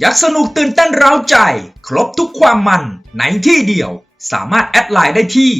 ยักสนุกตื่นเต้นเร้าใจ ครบทุกความมันในที่เดียว สามารถแอดไลน์ได้ที่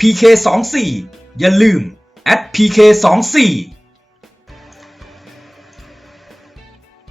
@pk24 อย่าลืม @pk24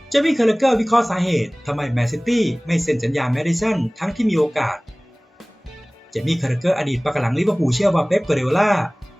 เจมี่คาร์เกอร์วิเคราะห์สาเหตุทำไมแมนซิตี้ไม่เซ็นสัญญาแมดิสันทั้งที่มีโอกาส เจมี่คาร์เกอร์อดีตปากหลังลิเวอร์พูลเชื่อว่าเป๊ปเกเรโอล่า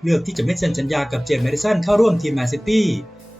เลือกที่จะไม่เซ็นสัญญากับเจมส์แมดิสันเข้าร่วมทีมแมนซิตี้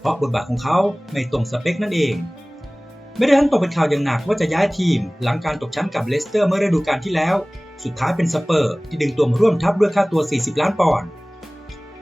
เพราะบทบาทของเขาไม่ตรงสเปคนั่นเอง ไม่ได้ทันตกเป็นข่าวอย่างหนักว่าจะย้ายทีม หลังการตกชั้นกับเลสเตอร์เมื่อฤดูกาลที่แล้ว สุดท้ายเป็นสเปอร์ที่ดึงตัวมาร่วมทัพด้วยค่าตัว 40 ล้านปอนด์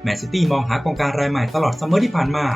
แมนซิตี้มองหากองกางรายใหม่ตลอดซัมเมอร์ที่ผ่านมา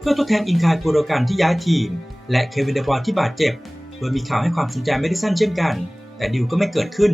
เพื่อทดแทนอินคายกูโรกันที่ย้ายทีม และเควินเดบอลที่บาดเจ็บ โดยมีข่าวให้ความสนใจแมดิสันเช่นกัน แต่ดิวก็ไม่เกิดขึ้น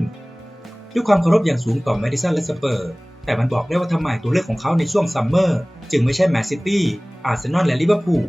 ด้วยความเคารพอย่างสูงต่อแมดิสันและสเปอร์ แต่มันบอกได้ว่าทำไมตัวเลือกของเขาในช่วงซัมเมอร์จึงไม่ใช่แมนซิตี้อาร์เซนอลและลิเวอร์พูล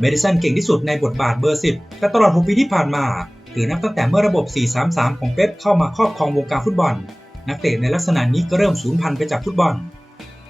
เมดิสันเก่งที่สุดในบทบาทเบอร์ 10 แต่ตลอด 6 ปีที่ผ่านมา หรือนับตั้งแต่เมื่อระบบ 4-3-3 ของเป๊ปเข้ามาครอบครองวงการฟุตบอล นักเตะในลักษณะนี้ก็เริ่มสูญพันธุ์ไปจากฟุตบอล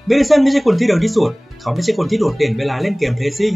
เมดิสันไม่ใช่คนที่เร็วที่สุด เขาไม่ใช่คนที่โดดเด่นเวลาเล่นเกมเพรสซิ่ง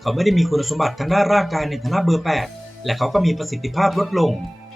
เขาไม่ได้มีคุณสมบัติทางด้านร่างกายในฐานะเบอร์ 8 และเขาก็มีประสิทธิภาพลดลง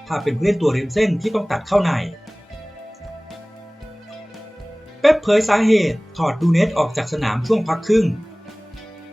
ถ้าเป็นผู้เล่นตัวริมเส้นที่ต้องตัดเข้าในเป๊ปเผยสาเหตุถอดดูเนสออกจากสนามช่วงพักครึ่ง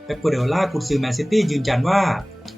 เป๊ปกัวเดล่ากุนซือแมนซิตี้ยืนยันว่า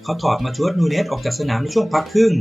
เขาถอดมาชวดนูเนสออกจากสนามในช่วงพักครึ่ง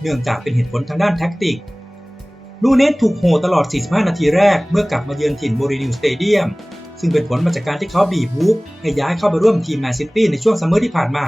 เนื่องจากเป็นเหตุผลทางด้านแท็กติก นูเนสถูกโหตลอด 45 นาทีแรกเมื่อกลับมาเยือนถิ่นโมรินิวสเตเดียม ซึ่งเป็นผลมาจากการที่เขาบีบวูฟให้ย้ายเข้าไปร่วมทีมแมนซิตี้ในช่วงซัมเมอร์ที่ผ่านมา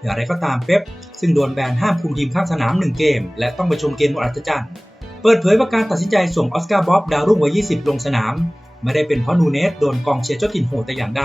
อย่างไรก็ตามเป๊ปซึ่งโดนแบนห้ามคุมทีมข้างสนาม 1 เกม และต้องไปชมเกมบนอัศจรรย์เปิดเผยว่าการตัดสินใจส่งออสการ์บ๊อบดาวรุ่งวัย 20 ลงสนาม ไม่ได้เป็นเพราะนูเนสโดนกองเชียร์เจ้าถิ่นโหดแต่อย่างใด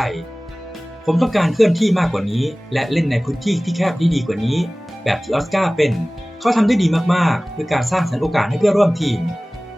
ผมต้องการเคลื่อนที่มากกว่านี้ และเล่นในพื้นที่ที่แคบที่ดีกว่านี้ แบบที่ออสการ์เป็น เขาทำได้ดีมากๆด้วยการสร้างสรรค์โอกาสให้เพื่อนร่วมทีม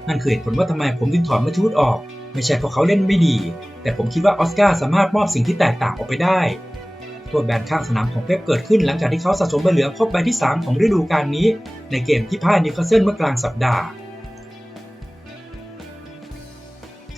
นั่นคือเหตุผลว่าทำไมผมถึงถอนมาทูดออก ไม่ใช่เพราะเขาเล่นไม่ดี แต่ผมคิดว่าออสการ์สามารถมอบสิ่งที่แตกต่างออกไปได้โทษแบนข้างสนามของเป๊ปเกิดขึ้นหลังจากที่เขาสะสมใบเหลืองครบใบที่ 3 ของฤดูกาลนี้ ในเกมที่พ่ายนิวคาสเซิลเมื่อกลางสัปดาห์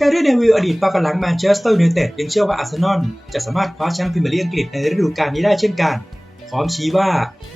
แกรี่เนวิลอดีตปากหลังแมนเชสเตอร์ยูไนเต็ดยังเชื่อว่าอาร์เซนอลจะสามารถคว้าแชมป์พรีเมียร์ลีกอังกฤษในฤดูกาลนี้ได้เช่นกัน พร้อมชี้ว่า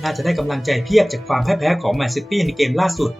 น่าจะได้กำลังใจเพียบจากความพ่ายแพ้ของแมนซิตี้ในเกมล่าสุด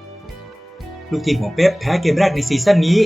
ลูกทีมของเป๊ปแพ้เกมแรกในซีซั่นนี้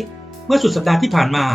เมื่อสุดสัปดาห์ที่ผ่านมา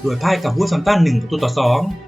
โดยพ่ายกับวูซัมตัน1ประตูต่อ2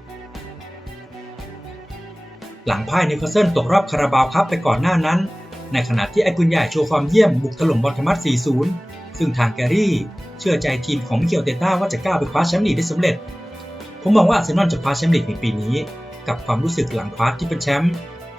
หลังพ่ายนิวคาสเซิลตกรอบคาราบาวคัพไปก่อนหน้านั้น ในขณะที่ไอ้ปืนใหญ่โชว์ฟอร์มเยี่ยมบุกถล่มบอลทมัส4-0 ซึ่งทางแกรี่ เชื่อใจทีมของมิเกลเตต้าว่าจะก้าวไปคว้าแชมป์ลีกได้สำเร็จ ผมมองว่าอาร์เซนอลจะคว้าแชมป์ลีกในปีนี้ กับความรู้สึกหลังคว้าที่เป็นแชมป์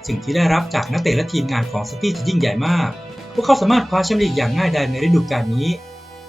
สิ่งที่ได้รับจากนักเตะและทีมงานของซิตี้จะยิ่งใหญ่มาก พวกเขาสามารถคว้าแชมป์ลีกอย่างง่ายดายในฤดูกาลนี้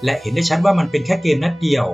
และเห็นได้ชัดว่ามันเป็นแค่เกมนัดเดียว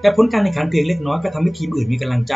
แต่ผลการแข่งขันเพียงเล็กน้อยก็ทำให้ทีมอื่นมีกำลังใจ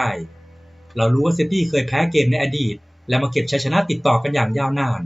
เรารู้ว่าซิตี้เคยแพ้เกมในอดีต และมาเก็บชัยชนะติดต่อกันอย่างยาวนาน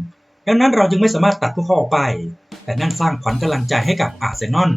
ดังนั้นเราจึงไม่สามารถตัดพวกเขาออกไป แต่นั่นสร้างขวัญกำลังใจให้กับอาร์เซนอล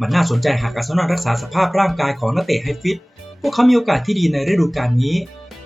มันน่าสนใจหากอาร์เซนอลรักษาสภาพร่างกายของนักเตะให้ฟิต พวกเขามีโอกาสที่ดีในฤดูกาลนี้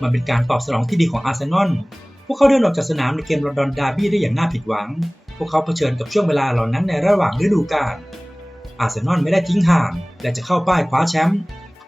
มันเป็นการตอบสนองที่ดีของอาร์เซนอล พวกเขาเดินออกจากสนามในเกมลอนดอนดาร์บี้ได้อย่างน่าผิดหวัง พวกเขาเผชิญกับช่วงเวลาเหล่านั้นในระหว่างฤดูกาล อาร์เซนอลไม่ได้ทิ้งห่าง และจะเข้าป้ายคว้าแชมป์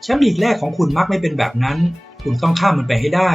แชมป์ลีกแรกของคุณมักไม่เป็นแบบนั้น คุณต้องข้ามมันไปให้ได้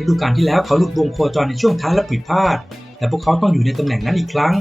ฤดูกาลที่แล้วเขาหลุดวงโคจรในช่วงท้ายและผิดพลาด แต่พวกเขาต้องอยู่ในตำแหน่งนั้นอีกครั้ง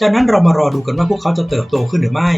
จากนั้นเรามารอดูกันว่าพวกเขาจะเติบโตขึ้นหรือไม่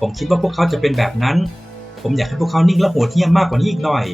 ผมคิดว่าพวกเขาจะเป็นแบบนั้น ผมอยากให้พวกเขานิ่งและโหดเหี้ยมมากกว่านี้อีกหน่อย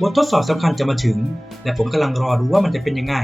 บททดสอบสำคัญจะมาถึง และผมกำลังรอดูว่ามันจะเป็นยังไง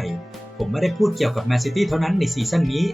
ผมไม่ได้พูดเกี่ยวกับแมนซิตี้เท่านั้นในซีซั่นนี้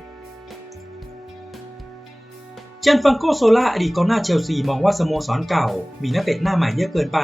เจนฟังโกโซล่าอดีตกองหน้าเชลซีมองว่าสโมสรเก่า มีนักเตะหน้าใหม่เยอะเกินไป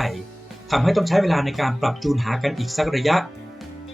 ทำให้ต้องใช้เวลาในการปรับจูนหากันอีกสักระยะ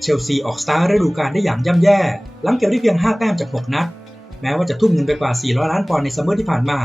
เชลซีออกสตาร์ฤดูกาลได้อย่างย่ำแย่ หลังเก็บได้เพียง 5 แต้มจาก 6 นัด แม้ว่าจะทุ่มเงินไปกว่า 400 ล้านปอนด์ในซัมเมอร์ที่ผ่านมา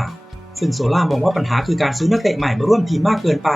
ซึ่งโซล่ามองว่าปัญหาคือการซื้อนักเตะใหม่มาร่วมทีมมากเกินไป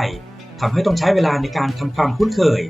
ทำให้ต้องใช้เวลาในการทำความคุ้นเคย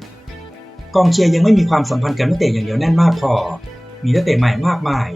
กองเชียร์ยังไม่มีความสัมพันธ์กับนักเตะอย่างเหนียวแน่นมากพอ มีนักเตะใหม่มากมาย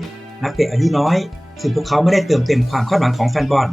นักเตะอายุน้อย ซึ่งพวกเขาไม่ได้เติมเต็มความคาดหวังของแฟนบอล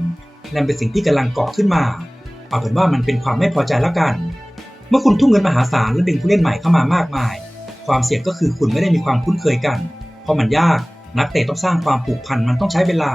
นั่นเป็นสิ่งที่กำลังก่อขึ้นมา เอาเป็นว่ามันเป็นความไม่พอใจแล้วกัน เมื่อคุณทุ่มเงินมหาศาลและดึงผู้เล่นใหม่เข้ามามากมาย ความเสี่ยงก็คือคุณไม่ได้มีความคุ้นเคยกัน เพราะมันยากนักเตะต้องสร้างความผูกพันมันต้องใช้เวลา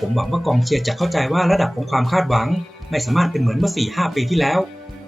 ผมหวังว่ากองเชียร์จะเข้าใจว่าระดับของความคาดหวัง ไม่สามารถเป็นเหมือนเมื่อ4-5 ปีที่แล้ว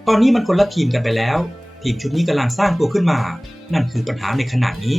ตอนนี้มันคนละทีมกันไปแล้ว ทีมชุดนี้กำลังสร้างตัวขึ้นมา นั่นคือปัญหาในขณะนี้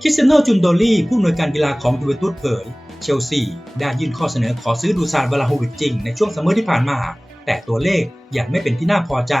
คิสเตียโนจุนโดลี่ผู้อำนวยการกีฬาของยูเวนตุสเผย เชลซีได้ยื่นข้อเสนอขอซื้อดูซานวาลาโฮวิชจริงในช่วงซัมเมอร์ที่ผ่านมา แต่ตัวเลขยังไม่เป็นที่น่าพอใจ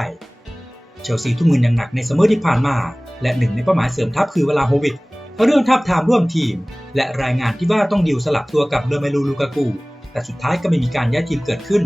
เชลซีทุ่มเงินอย่างหนักในซัมเมอร์ที่ผ่านมา และหนึ่งในเป้าหมายเสริมทัพคือเวลาโฮวิชทั้งเรื่องทับทามร่วมทีม และรายงานที่ว่าต้องดิวสลับตัวกับเดอร์เมลูลูกากู แต่สุดท้ายก็ไม่มีการย้ายทีมเกิดขึ้น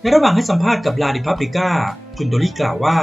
ในระหว่างให้สัมภาษณ์กับลาดิพับริก้าจุนโดลี่กล่าวว่า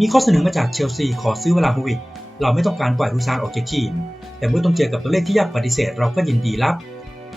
มีข้อเสนอมาจากเชลซีขอซื้อเวลาโฮวิชเราไม่ต้องการปล่อยฮูซานออกจากทีม แต่เมื่อต้องเจอกับตัวเลขที่ยากปฏิเสธเราก็ยินดีรับ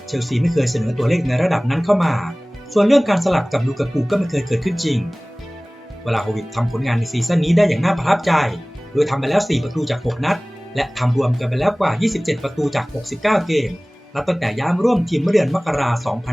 เชลซีไม่เคยเสนอตัวเลขในระดับนั้นเข้ามา ส่วนเรื่องการสลับกับลูกากูก็ไม่เคยเกิดขึ้นจริง เวลาโฮวิดทำผลงานในซีซั่นนี้ได้อย่างน่าประทับใจ โดยทำไปแล้ว 4 ประตูจาก 6 นัด และทำรวมกันไปแล้วกว่า 27 ประตูจาก 69 เกม นับตั้งแต่ย้ายมร่วมทีมเมื่อเดือนมกราคม 2022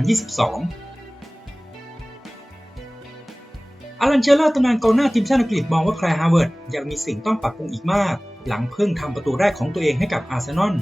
อารันเชลเลอร์ตำนานกองหน้าทีมชาติอังกฤษมองว่าแคลร์ฮาร์เวิร์ดยังมีสิ่งต้องปรับปรุงอีกมาก หลังเพิ่งทำประตูแรกของตัวเองให้กับอาร์เซนอล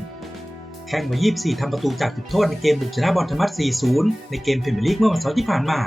แข่งมา24ทำประตูจากจุดโทษในเกมบุกชนะบอลธรรมัส4-0 ในเกมพรีเมียร์ลีกเมื่อวันเสาร์ที่ผ่านมา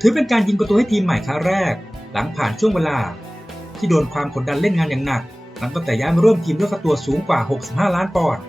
ถือเป็นการยิงประตูให้ทีมใหม่ครั้งแรก หลังผ่านช่วงเวลา ที่โดนความกดดันเล่นงานอย่างหนัก หลังตั้งแต่ย้ายมาร่วมทีมด้วยค่าตัวสูงกว่า 65 ล้านปอนด์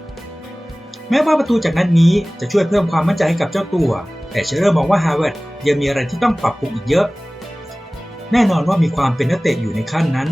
แม้ว่าประตูจากนัดนนี้จะช่วยเพิ่มความมั่นใจให้กับเจ้าตัว แต่เชลเลอร์มองว่าฮาร์เวิร์ดยังมีอะไรที่ต้องปรับปรุงอีกเยอะ แน่นอนว่ามีความเป็นนักเตะอยู่ในขั้นนั้น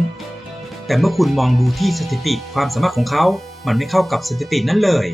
แต่เมื่อคุณมองดูที่สถิติความสามารถของเขา มันไม่เข้ากับสถิตินั้นเลย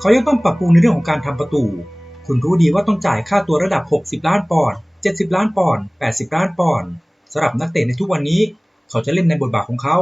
เขายังต้องปรับปรุงในเรื่องของการทำประตู คุณรู้ดีว่าต้องจ่ายค่าตัวระดับ 60 ล้านปอนด์ 70 ล้านปอนด์ 80 ล้านปอนด์ สำหรับนักเตะในทุกวันนี้ เขาจะเล่นในบทบาทของเขา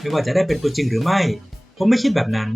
ไม่ว่าจะได้เป็นตัวจริงหรือไม่ ผมไม่คิดแบบนั้น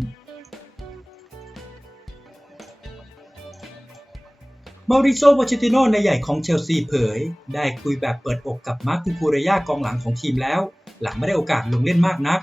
มาริโซวาชิติโนในใหญ่ของเชลซีเผย ได้คุยแบบเปิดอกกับมาร์คคูคูเรยากองหลังของทีมแล้ว หลังไม่ได้โอกาสลงเล่นมากนัก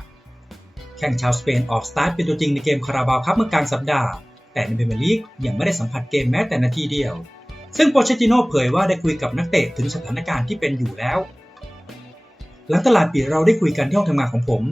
แข่งชาวสเปนออกสตาร์ทเป็นตัวจริงในเกมคาราบาวครับเมื่อกลางสัปดาห์แต่ในเบเมลีกยังไม่ได้สัมผัสเกมแม้แต่นาทีเดียว ซึ่งโปเชติโนเผยว่าได้คุยกับนักเตะถึงสถานการณ์ที่เป็นอยู่แล้ว หลังตลาดปิดเราได้คุยกันที่ห้องทำงานของผม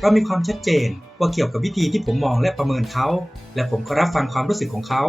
เรามีความชัดเจนว่าเกี่ยวกับวิธีที่ผมมองและประเมินเขา และผมก็รับฟังความรู้สึกของเขา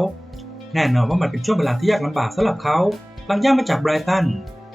แน่นอนว่ามันเป็นช่วงเวลาที่ยากลำบากสำหรับเขาหลังย่างมาจากไบรตัน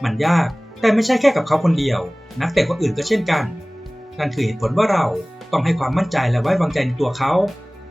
มันยาก แต่ไม่ใช่แค่กับเขาคนเดียว นักเตะคนอื่นก็เช่นกันนั่นคือเหตุผลว่าเราต้องให้ความมั่นใจและไว้วางใจในตัวเขา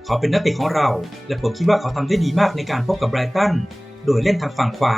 เขาเป็นนักเตะของเรา และผมคิดว่าเขาทำได้ดีมากในการพบกับไบรตันโดยเล่นทางฝั่งขวา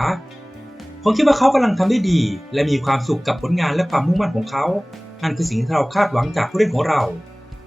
ผมคิดว่าเขากำลังทำได้ดี และมีความสุขกับผลงานและความมุ่งมั่นของเขา นั่นคือสิ่งที่เราคาดหวังจากผู้เล่นของเรา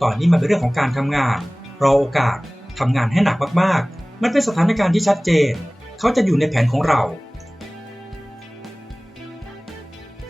ตอนนี้มันเป็นเรื่องของการทำงาน รอโอกาสทำงานให้หนักมากๆ มันเป็นสถานการณ์ที่ชัดเจน เขาจะอยู่ในแผนของเรา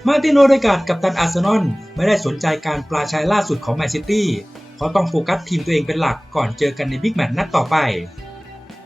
มาร์ติโนเดกาดกับตันอาร์เซนอลไม่ได้สนใจการปลาชัยล่าสุดของแมนซิตี้เพราะต้องโฟกัสทีมตัวเองเป็นหลักก่อนเจอกันในบิ๊กแมตช์นัดต่อไป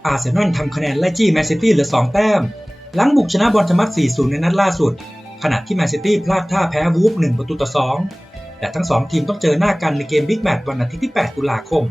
อาร์เซนอลทำคะแนนไล่จี้แมนซิตี้เหลือ 2 แต้ม หลังบุกชนะบอลชมัด 4-0 ในนัดล่าสุด ขณะที่แมนซิตี้พลาดท่าแพ้วูฟ 1 ประตูต่อ 2และทั้ง 2 ทีมต้องเจอหน้ากันในเกมบิ๊กแมตช์วันอาทิตย์ที่ 8 ตุลาคม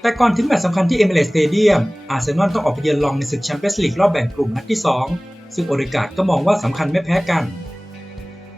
แต่ก่อนถึงแมตช์สำคัญที่เอเมเรตสเตเดียม อาร์เซนอลต้องออกไปเยือนลองในศึกแชมเปี้ยนส์ลีกรอบแบ่งกลุ่มนัดที่ 2 ซึ่งโอเดกาดก็มองว่าสำคัญไม่แพ้กัน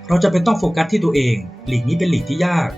เราจะเป็นต้องโฟกัสที่ตัวเองลีกนี้เป็นลีกที่ยาก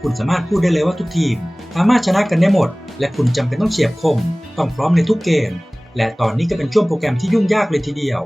คุณสามารถพูดได้เลยว่าทุกทีม สามารถชนะกันได้หมด และคุณจำเป็นต้องเฉียบคม ต้องพร้อมในทุกเกม และตอนนี้ก็เป็นช่วงโปรแกรมที่ยุ่งยากเลยทีเดียว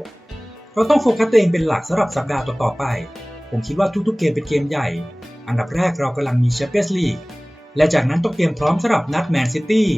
เราต้องโฟกัสตัวเองเป็นหลักสำหรับสัปดาห์ต่อๆไป ผมคิดว่าทุกๆเกมเป็นเกมใหญ่ อันดับแรกเรากำลังมีแชมเปี้ยนส์ลีก และจากนั้นต้องเตรียมพร้อมสำหรับนัดแมนซิตี้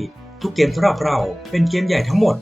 ทุกเกมสำหรับเราเป็นเกมใหญ่ทั้งหมด